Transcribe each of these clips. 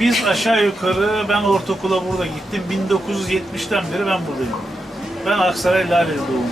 biz aşağı yukarı ben ortaokula burada gittim. 1970'ten beri ben buradayım. Ben Aksaray Laleli doğumluyum.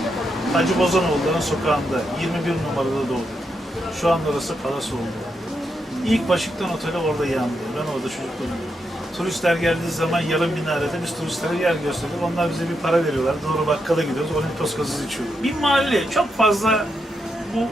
Hacı Bozanoğulların sokağında 21 numarada doğdum. Şu an orası Palas oldu. İlk Başık'tan otele orada yandı. Ben orada çocukluğum. Turistler geldiği zaman yarım minarede biz turistlere yer gösterdik. Onlar bize bir para veriyorlar. Doğru bakkala gidiyoruz. Olimpos gazozu içiyoruz. Bir mahalle çok fazla bu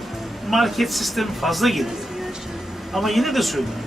market sistemi fazla geliyor. Ama yine de söylüyorum.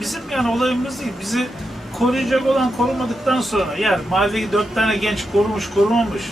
Bizim yani olayımız değil. Bizi koruyacak olan korumadıktan sonra yani mahalledeki dört tane genç korumuş korumamış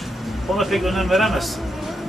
ona pek önem veremezsin.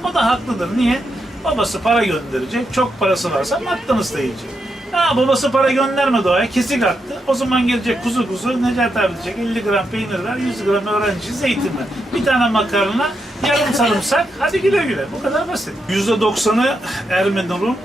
O da haklıdır. Niye? Babası para gönderecek. Çok parası varsa McDonald's'ta yiyecek. Ha babası para göndermedi o. Kesik attı. O zaman gelecek kuzu kuzu Necati abi diyecek 50 gram peynir ver, 100 gram öğrenci zeytin ver. Bir tane makarna, yarım sarımsak. Hadi güle güle. Bu kadar basit. %90'ı Ermenilerin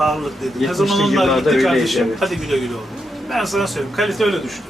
ağırlık dedi. Ne 70'li zaman onlar gitti öyleydi, kardeşim? evet. Hadi güle güle oldu. Ben sana söyleyeyim. Kalite öyle düştü.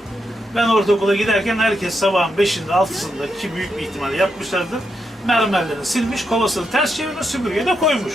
Ben ortaokula giderken herkes sabahın 5'inde 6'sında ki büyük bir ihtimalle yapmışlardır. Mermerlerini silmiş, kovasını ters çevirmiş, süpürgeye de koymuş.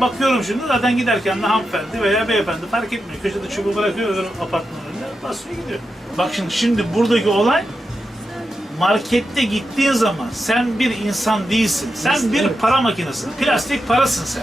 Bakıyorum şimdi zaten giderken de hanımefendi veya beyefendi fark etmiyor. Köşede çubuğu bırakıyor öbür apartmanın önünde basıyor gidiyor. Bak şimdi, şimdi buradaki olay markette gittiğin zaman sen bir insan değilsin. Sen bir para makinesin. Plastik parasın sen.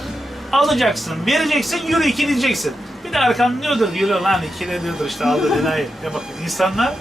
Alacaksın, vereceksin, yürü iki diyeceksin. Bir de arkandan diyordur, yürü lan iki diyordur işte aldı enayi. Ya bakın insanlar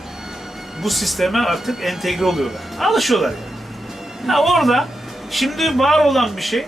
bu sisteme artık entegre oluyorlar. Alışıyorlar yani. Ha orada şimdi var olan bir şey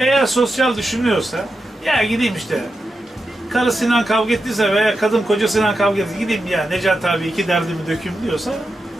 eğer sosyal düşünüyorsa ya gideyim işte karısıyla kavga ettiyse veya kadın kocasıyla kavga ettiyse gideyim ya Necat abi iki derdimi dökeyim diyorsa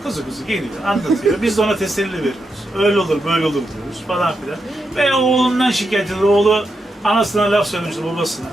kızı kızı geliyor anlatıyor. Biz de ona teselli veriyoruz. Öyle olur böyle olur diyoruz falan filan. Veya oğlundan şikayet ediyor. Oğlu anasına laf söylemişti babasına.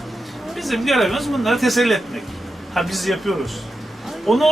Bizim görevimiz bunları teselli etmek. Ha biz yapıyoruz. Onu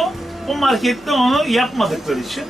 o markette onu yapmadıkları için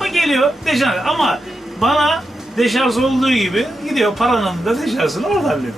o geliyor deşarj ama bana deşarj olduğu gibi gidiyor paranın da deşarjını orada hallediyor.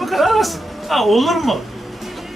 Bu kadar basit. Ha olur mu?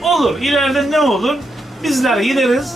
Olur. İleride ne olur? Bizler gideriz.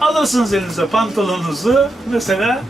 Alırsınız elinize pantolonunuzu mesela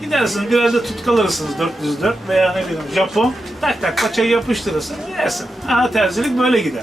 gidersiniz biraz da tutkal alırsınız 404 veya ne bileyim Japon tak tak paçayı yapıştırırsın yersin. Aha terzilik böyle gider.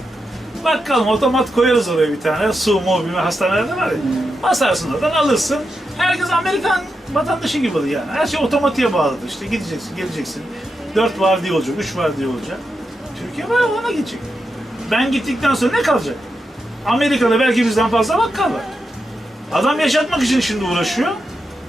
Bakalım otomat koyarız oraya bir tane. Su, mu, bilmem hastanelerde var ya. Basarsın oradan alırsın. Herkes Amerikan vatandaşı gibi oluyor yani. Her şey otomatiğe bağlıdır. İşte gideceksin, geleceksin. Dört var diye olacak, üç var diye olacak. Türkiye var ona gidecek. Ben gittikten sonra ne kalacak? Amerika'da belki bizden fazla bakkal var. Adam yaşatmak için şimdi uğraşıyor.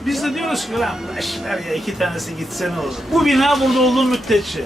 Biz de diyoruz ki lan boş ver ya iki tanesi gitse ne olur. Bu bina burada olduğu müddetçe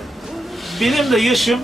benim de yaşım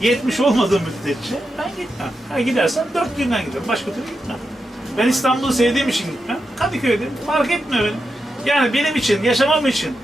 70 olmadığı müddetçe ben gitmem. Ha gidersem 4 günden giderim. Başka türlü gitmem. Ben İstanbul'u sevdiğim için gitmem. Kadıköy'de fark etmiyor benim. Yani benim için, yaşamam için,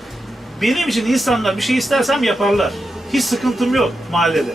benim için insanlar bir şey istersem yaparlar. Hiç sıkıntım yok mahallede.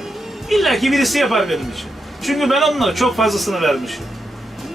İlla ki birisi yapar benim için. Çünkü ben onlara çok fazlasını vermişim.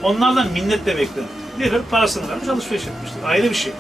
Onlardan minnet de beklerim. Verir, parasını vermiş, alışveriş etmiştir. Ayrı bir şey.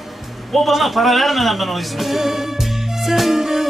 O bana para vermeden ben ona hizmet ediyorum.